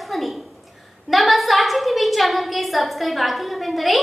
ಧ್ವನಿ. ನಮ್ಮ ಸಾಚಿ ಟಿವಿ ಚಾನೆಲ್ಗೆ ಸಬ್ಸ್ಕ್ರೈಬ್ ಆಗಿಲ್ಲವೆಂದರೆ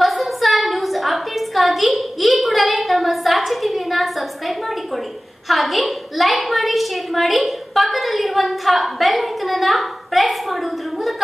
ಹೊಸ ಹೊಸ ನ್ಯೂಸ್ ಅಪ್ಡೇಟ್ಸ್ಗಾಗಿ ಈ ಕೂಡಲೇ ನಮ್ಮ ಸಾಚಿ ಟಿವಿಯನ್ನ ಸಬ್ಸ್ಕ್ರೈಬ್ ಮಾಡಿಕೊಡಿ ಹಾಗೆ ಲೈಕ್ ಮಾಡಿ, ಶೇರ್ ಮಾಡಿ ಪಕ್ಕದಲ್ಲಿರುವಂತಹ ಬೆಲ್ ಐಕನ್ ಅನ್ನ ಪ್ರೆಸ್ ಮಾಡುವುದರ ಮೂಲಕ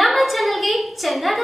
ನಮ್ಮ ಚಾನೆಲ್ಗೆ ಚೆನ್ನಾಗಿ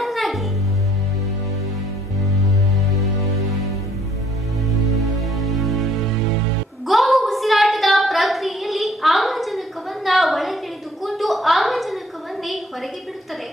ಹೊರಗೆ ಬಿಡುತ್ತದೆ.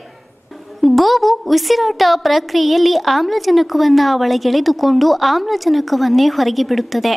ಗೋವು ಉಸಿರಾಟ ಪ್ರಕ್ರಿಯೆಯಲ್ಲಿ ಆಮ್ಲಜನಕವನ್ನು ಒಳಗೆಳೆದುಕೊಂಡು ಆಮ್ಲಜನಕವನ್ನೇ ಹೊರಗೆ ಬಿಡುತ್ತದೆ.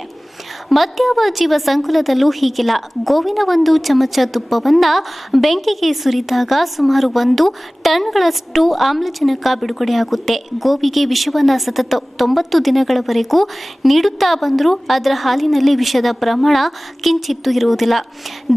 ಮತ್ಯಾವ ಜೀವ ಸಂಕುಲದಲ್ಲೂ ಹೀಗಿಲ್ಲ. ಗೋವಿನ ಒಂದು ಚಮಚ ತುಪ್ಪವನ್ನು ಬೆಂಕಿಗೆ ಸುರಿದಾಗ ಸುಮಾರು ಒಂದು ಟನ್ಗಳಷ್ಟು ಆಮ್ಲಜನಕ ಬಿಡುಗಡೆಯಾಗುತ್ತೆ. ಗೋವಿಗೆ ವಿಷವನ್ನು ಸತತ ತೊಂಬತ್ತು ದಿನಗಳವರೆಗೂ ನೀಡುತ್ತಾ ಬಂದರೂ ಅದರ ಹಾಲಿನಲ್ಲಿ ವಿಷದ ಪ್ರಮಾಣ ಕಿಂಚಿತ್ತೂ ಇರುವುದಿಲ್ಲ.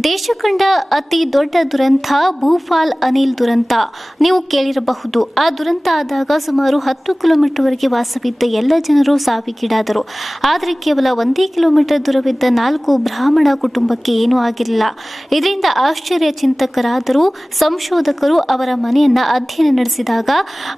ದೇಶ ಕಂಡ ಅತಿ ದೊಡ್ಡ ದುರಂತ ಭೂಫಾಲ್ ಅನಿಲ್ ದುರಂತ. ನೀವು ಕೇಳಿರಬಹುದು, ಆ ದುರಂತ ಆದಾಗ ಸುಮಾರು ಹತ್ತು ಕಿಲೋಮೀಟರ್ವರೆಗೆ ವಾಸವಿದ್ದ ಎಲ್ಲ ಜನರು ಸಾವಿಗೀಡಾದರು. ಆದರೆ ಕೇವಲ ಒಂದೇ ಕಿಲೋಮೀಟರ್ ದೂರವಿದ್ದ ನಾಲ್ಕು ಬ್ರಾಹ್ಮಣ ಕುಟುಂಬಕ್ಕೆ ಏನೂ ಆಗಿರಲಿಲ್ಲ. ಇದರಿಂದ ಆಶ್ಚರ್ಯ ಚಿಂತಕರಾದರೂ ಸಂಶೋಧಕರು ಅವರ ಮನೆಯನ್ನ ಅಧ್ಯಯನ ನಡೆಸಿದಾಗ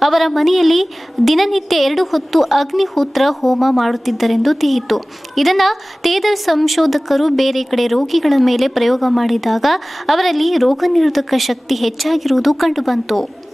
ಅವರ ಮನೆಯಲ್ಲಿ ದಿನನಿತ್ಯ ಎರಡು ಹೊತ್ತು ಅಗ್ನಿಹೋತ್ರ ಹೋಮ ಮಾಡುತ್ತಿದ್ದರೆಂದು ತಿಳಿಯಿತು. ಇದನ್ನು ತೇದ ಸಂಶೋಧಕರು ಬೇರೆ ಕಡೆ ರೋಗಿಗಳ ಮೇಲೆ ಪ್ರಯೋಗ ಮಾಡಿದಾಗ ಅವರಲ್ಲಿ ರೋಗ ನಿರೋಧಕ ಶಕ್ತಿ ಹೆಚ್ಚಾಗಿರುವುದು ಕಂಡುಬಂತು.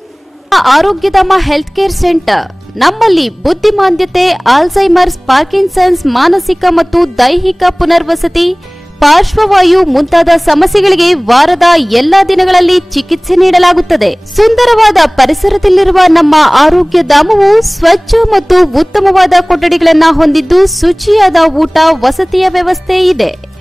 ಆರೋಗ್ಯಧಾಮ ಹೆಲ್ತ್ ಕೇರ್ ಸೆಂಟರ್ ನಮ್ಮಲ್ಲಿ ಬುದ್ಧಿಮಾಂದ್ಯತೆ ಆಲ್ಝೈಮರ್ಸ್ ಪಾರ್ಕಿನ್ಸನ್ಸ್, ಮಾನಸಿಕ ಮತ್ತು ದೈಹಿಕ ಪುನರ್ವಸತಿ, ಪಾರ್ಶ್ವವಾಯು ಮುಂತಾದ ಸಮಸ್ಯೆಗಳಿಗೆ ವಾರದ ಎಲ್ಲಾ ದಿನಗಳಲ್ಲಿ ಚಿಕಿತ್ಸೆ ನೀಡಲಾಗುತ್ತದೆ. ಸುಂದರವಾದ ಪರಿಸರದಲ್ಲಿರುವ ನಮ್ಮ ಆರೋಗ್ಯ ಧಾಮವು ಸ್ವಚ್ಛ ಮತ್ತು ಉತ್ತಮವಾದ ಕೊಠಡಿಗಳನ್ನು ಹೊಂದಿದ್ದು ಶುಚಿಯಾದ ಊಟ, ವಸತಿಯ ವ್ಯವಸ್ಥೆ ಇದೆ.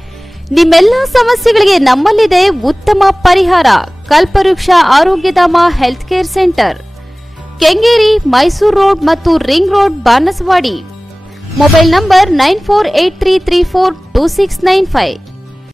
ನಿಮ್ಮೆಲ್ಲ ಸಮಸ್ಯೆಗಳಿಗೆ ನಮ್ಮಲ್ಲಿದೆ ಉತ್ತಮ ಪರಿಹಾರ. Kalpavriksha Arogyadhama health care centre. Kengeri, Mysuru road ಮತ್ತು ring road, Banaswadi. Mobile number nine four eight three three four two six nine five.